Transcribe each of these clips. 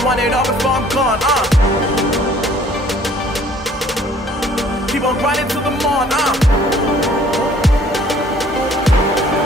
I want it all before I'm gone, uh. Keep on grinding till the morn, uh.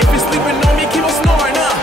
If you're sleeping on me, keep on snoring, uh.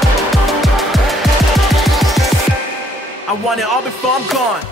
I want it all before I'm gone.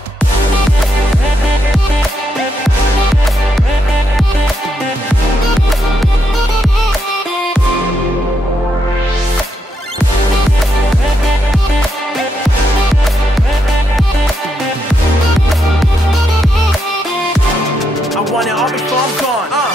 want it all before I'm gone. Uh.